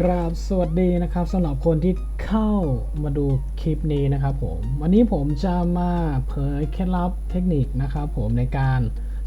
กราบสวัสดีนะครับสำหรับคนที่เข้ามาดูคลิปนี้นะครับผม วันนี้ผมจะมาเผยเคล็ดลับเทคนิคนะครับผมในการ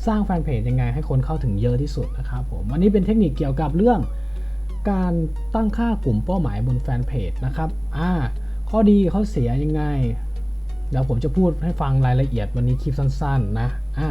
สร้างแฟนเพจยังไงให้คนเข้าถึงเยอะที่สุดนะครับผมวันนี้เป็นเทคนิคเกี่ยวกับเรื่องการตั้งค่ากลุ่มเป้าหมายบนแฟนเพจนะครับอ่าข้อดีข้อเสียยังไงเดี๋ยวผมจะพูดให้ฟังรายละเอียดวันนี้คลิปสั้นๆนะอะ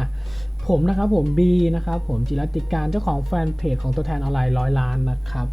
ผมนะครับผม B นะครับผมจิรติการเจ้าของแฟนเพจของตัวแทนออนไลน์ร้อยล้านนะครับ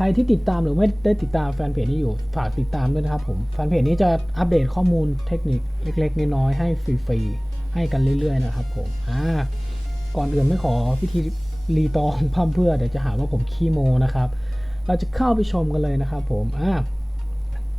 ใครที่ติดตามหรือไม่ได้ติดตามแฟนเพจนี้อยู่ฝากติดตามด้วยนะครับผมแฟนเพจนี้จะอัปเดตข้อมูลเทคนิคเล็กๆน้อยๆให้ฟรีๆให้กันเรื่อยๆนะครับผมอ่าก่อนอื่นไม่ขอพิธีรีตองพั่มเพื่อเดี๋ยวจะหาว่าผมขี้โมนะครับ เราจะเข้าไปชมกันเลยนะครับผมอ่า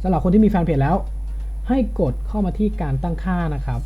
สำหรับคนที่มีแฟนเพจแล้ว ให้กดเข้ามาที่การตั้งค่านะครับ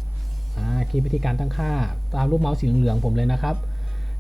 อ่าคลิกไปที่การตั้งค่า ตามรูปเมาส์สีเหลืองผมเลยนะครับ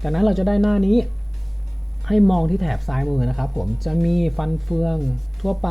จากนั้นเราจะได้หน้านี้ ให้มองที่แถบซ้ายมือนะครับผมจะมีฟันเฟืองทั่วไป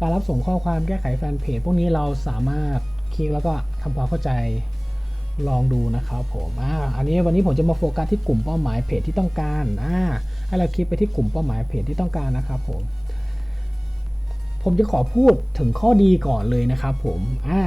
การรับส่งข้อความแก้ไขแฟนเพจพวกนี้เราสามารถคลิกแล้วก็ทำความเข้าใจลองดูนะครับผมอ่าอันนี้วันนี้ผมจะมาโฟกัสที่กลุ่มเป้าหมายเพจที่ต้องการอ่าให้เราคลิกไปที่กลุ่มเป้าหมายเพจที่ต้องการนะครับผมผมจะขอพูดถึงข้อดีก่อนเลยนะครับผมอ่า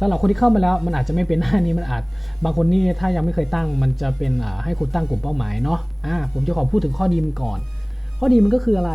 สำหรับคนที่เข้ามาแล้วมันอาจจะไม่เป็นหน้านี้มันอาจ บางคนนี่ถ้ายังไม่เคยตั้ง มันจะเป็นให้คุณตั้งกลุ่มเป้าหมายเนาะอ่าผมจะขอพูดถึงข้อดีมันก่อน ข้อดีมันก็คืออะไร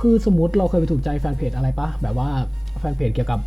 คือสมมติเราเคยไปถูกใจแฟนเพจอะไรปะแบบว่าแฟนเพจเกี่ยวกับ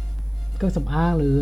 เครื่องสำอางหรือ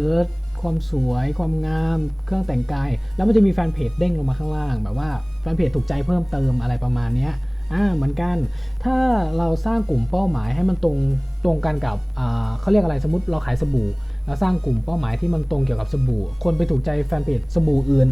ความสวยความงาม เครื่องแต่งกาย แล้วมันจะมีแฟนเพจเด้งลงมาข้างล่าง แบบว่าแฟนเพจถูกใจเพิ่มเติมอะไรประมาณนี้อ่าเหมือนกัน ถ้าเราสร้างกลุ่มเป้าหมายให้มันตรงตรงกันกับอ่าเขาเรียกอะไรสมมติเราขายสบู่ เราสร้างกลุ่มเป้าหมายที่มันตรงเกี่ยวกับสบู่ คนไปถูกใจแฟนเพจสบู่อื่น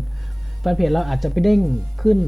แฟนเพจเราอาจจะไปเด้งขึ้น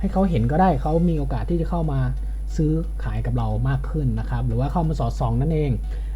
ให้เขาเห็นก็ได้เขามีโอกาสที่จะเข้ามาซื้อขายกับเรามากขึ้นนะครับ หรือว่าเข้ามาสอดส่องนั่นเอง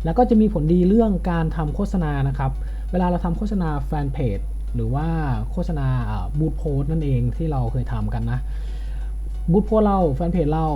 แล้วก็จะมีผลดีเรื่องการทำโฆษณานะครับ เวลาเราทำโฆษณาแฟนเพจหรือว่าโฆษณาบูธโพสนั่นเองที่เราเคยทำกันนะบูธโพสเราแฟนเพจเรา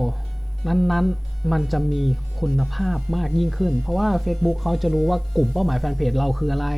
นั้นๆ มันจะมีคุณภาพมากยิ่งขึ้น เพราะว่า Facebook เขาจะรู้ว่ากลุ่มเป้าหมายแฟนเพจเราคืออะไร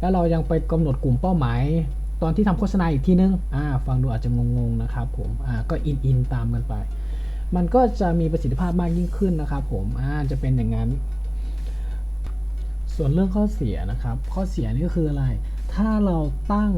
แล้วเรายังไปกำหนดกลุ่มเป้าหมาย ตอนที่ทำโฆษณาอีกทีนึง อ่า ฟังดูอาจจะงงๆนะครับผมอ่าก็อินอินตามกันไป มันก็จะมีประสิทธิภาพมากยิ่งขึ้นนะครับผมอ่าจะเป็นอย่างนั้น ส่วนเรื่องข้อเสียนะครับ ข้อเสียนี่ก็คืออะไร ถ้าเราตั้ง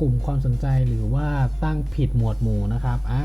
กลุ่มความสนใจหรือว่าตั้งผิดหมวดหมู่นะครับอ่า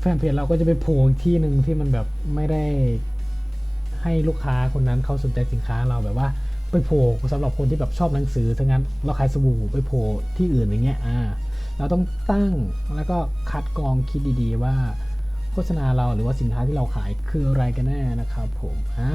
แฟนเพจเราก็จะไปโผล่อีกที่หนึ่งที่มันแบบไม่ได้ให้ลูกค้าคนนั้นเขาสนใจสินค้าเราแบบว่าไปโผล่สำหรับคนที่แบบชอบหนังสือทั้งนั้นเราขายสบู่ไปโผล่ที่อื่นอย่างเงี้ยอ่าเราต้องตั้งแล้วก็คัดกรองคิดดีๆว่าโฆษณาเราหรือว่าสินค้าที่เราขายคืออะไรกันแน่นะครับผมอ่า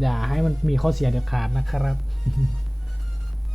อย่าให้มันมีข้อเสียเด็ดขาดนะครับ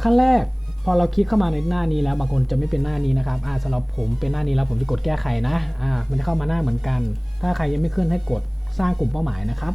ขั้นแรก อเราคลิกเข้ามาในหน้านี้แล้วบางคนจะไม่เป็นหน้านี้นะครับอ่าสำหรับผมเป็นหน้านี้แล้วผมจะกดแก้ไขนะอ่ามันจะเข้ามาหน้าเหมือนกัน ถ้าใครยังไม่ขึ้นให้กดสร้างกลุ่มเป้าหมายนะครับ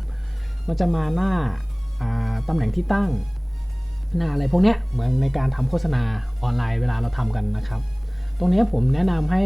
มันจะมาหน้าอ่าตำแหน่งที่ตั้งหน้าอะไรพวกเนี้ยเหมือนในการทำโฆษณาออนไลน์เวลาเราทำกันนะครับ ตรงนี้ผมแนะนำให้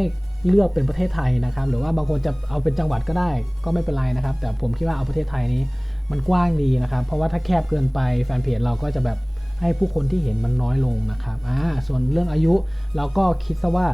เลือกเป็นประเทศไทยนะครับ หรือว่าบางคนจะเอาเป็นจังหวัดก็ได้ ก็ไม่เป็นไรนะครับ แต่ผมคิดว่าเอาประเทศไทยนี้มันกว้างดีนะครับ เพราะว่าถ้าแคบเกินไปแฟนเพจเราก็จะแบบ ให้ผู้คนที่เห็นมันน้อยลงนะครับอ่าส่วนเรื่องอายุเราก็คิดซะว่า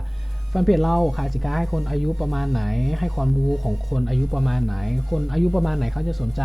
แฟนเพจเราขายสินค้าให้คนอายุประมาณไหน ให้ความรู้ของคนอายุประมาณไหน คนอายุประมาณไหนเขาจะสนใจ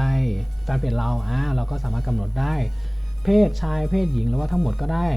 แฟนเพจเราอ่าเราก็สามารถกำหนดได้ เพศชายเพศหญิงหรือว่าทั้งหมดก็ได้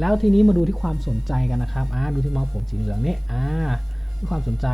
แล้วทีนี้มาดูที่ความสนใจกันนะครับอ่าดูที่มาส์ผมสีเหลืองนี่อ่า ความสนใจ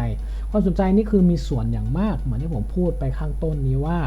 ความสนใจนี่คือมีส่วนอย่างมาก เหมือนที่ผมพูดไปข้างต้นนี้ว่า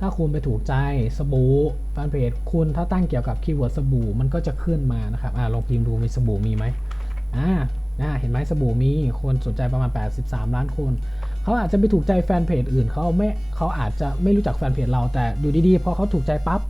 ถ้าคุณไปถูกใจสบู่แฟนเพจคุณถ้าตั้งเกี่ยวกับคีย์เวิร์ดสบู่มันก็จะขึ้นมานะครับอ่าลองพิมพ์ดูมีสบู่มีไหมอ่าเห็นไหมสบู่มีคนสนใจประมาณ 83 ล้านคน เขาอาจจะไปถูกใจแฟนเพจอื่นเขาไม่เขาอาจจะไม่รู้จักแฟนเพจเราแต่อยู่ดีๆพอเขาถูกใจปั๊บ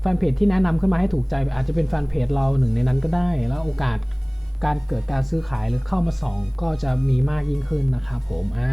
แฟนเพจที่แนะนำขึ้นมาให้ถูกใจอาจจะเป็นแฟนเพจเราหนึ่งในนั้นก็ได้ แล้วโอกาส การเกิดการซื้อขายหรือเข้ามาส่องก็จะมีมากยิ่งขึ้นนะครับผมอ่า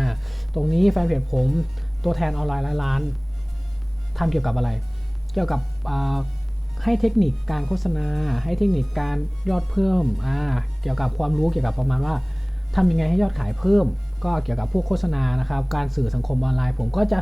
ตรงนี้แฟนเพจผมตัวแทนออนไลน์ร้านทำเกี่ยวกับอะไร เกี่ยวกับให้เทคนิคการโฆษณา ให้เทคนิคการยอดเพิ่มอ่าเกี่ยวกับความรู้เกี่ยวกับประมาณว่าทำยังไงให้ยอดขายเพิ่ม ก็เกี่ยวกับพวกโฆษณานะครับการสื่อสังคมออนไลน์ ผมก็จะ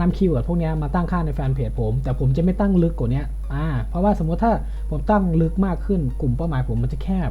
นำคีย์เวิร์ดพวกนี้มาตั้งค่าในแฟนเพจผม แต่ผมจะไม่ตั้งลึกกว่านี้อ่าเพราะว่าสมมติถ้าผมตั้งลึกมากขึ้นกลุ่มเป้าหมายผมมันจะแคบ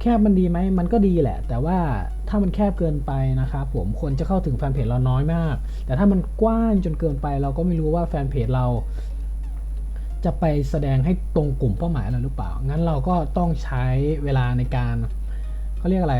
แคบมันดีไหมมันก็ดีแหละ แต่ว่าถ้ามันแคบเกินไปนะครับผมคนจะเข้าถึงแฟนเพจเราน้อยมาก แต่ถ้ามันกว้างจนเกินไป เราก็ไม่รู้ว่าแฟนเพจเรา จะไปแสดงให้ตรงกลุ่มเป้าหมายเราหรือเปล่า งั้นเราก็ต้องใช้เวลาในการเขาเรียกอะไร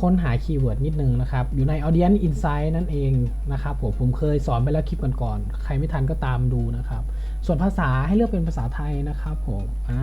ค้นหาคีย์เวิร์ดนิดนึงนะครับ อยู่ใน Audience Insight นั่นเองนะครับผมผมเคยสอนไปแล้วคลิปก่อนๆใครไม่ทันก็ตามดูนะครับ ส่วนภาษาให้เลือกเป็นภาษาไทยนะครับผมอ่า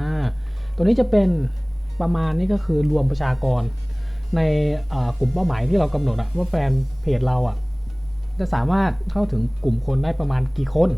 ตัวนี้จะเป็น ประมาณนี้ก็คือรวมประชากร ในกลุ่มเป้าหมายที่เรากำหนดว่าแฟนเพจเราอะจะสามารถเข้าถึงกลุ่มคนได้ประมาณกี่คน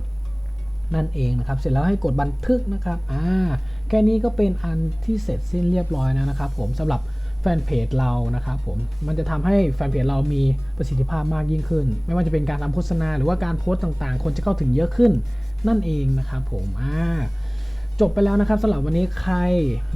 นั่นเองนะครับ เสร็จแล้วให้กดบันทึกนะครับ อ่า แค่นี้ก็เป็นอันที่เสร็จสิ้นเรียบร้อยแล้วนะครับ ผมสำหรับแฟนเพจเรานะครับผม มันจะทำให้แฟนเพจเรามีประสิทธิภาพมากยิ่งขึ้น ไม่ว่าจะเป็นการทำโฆษณาหรือว่าการโพสต์ต่างๆ คนจะเข้าถึงเยอะขึ้นนั่นเองนะครับผม อ่า จบไปแล้วนะครับสำหรับวันนี้ใคร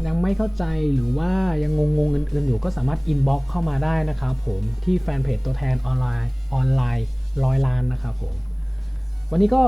ยังไม่เข้าใจหรือว่ายังงงๆอื่นๆอยู่ก็สามารถอินบ็อกเข้ามาได้นะครับผมที่แฟนเพจตัวแทนออนไลน์ออนไลน์ร้อยล้านนะครับผมวันนี้ก็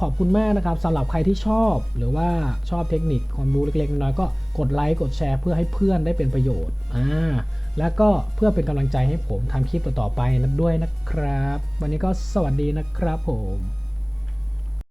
ขอบคุณมากนะครับสำหรับใครที่ชอบ หรือว่าชอบเทคนิคความรู้เล็กๆน้อยๆก็กดไลค์กดแชร์เพื่อให้เพื่อนได้เป็นประโยชน์อ่าแล้วก็เพื่อเป็นกำลังใจให้ผมทำคลิปต่อๆไปนัด้วยนะครับ วันนี้ก็สวัสดีนะครับผม